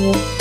Bye.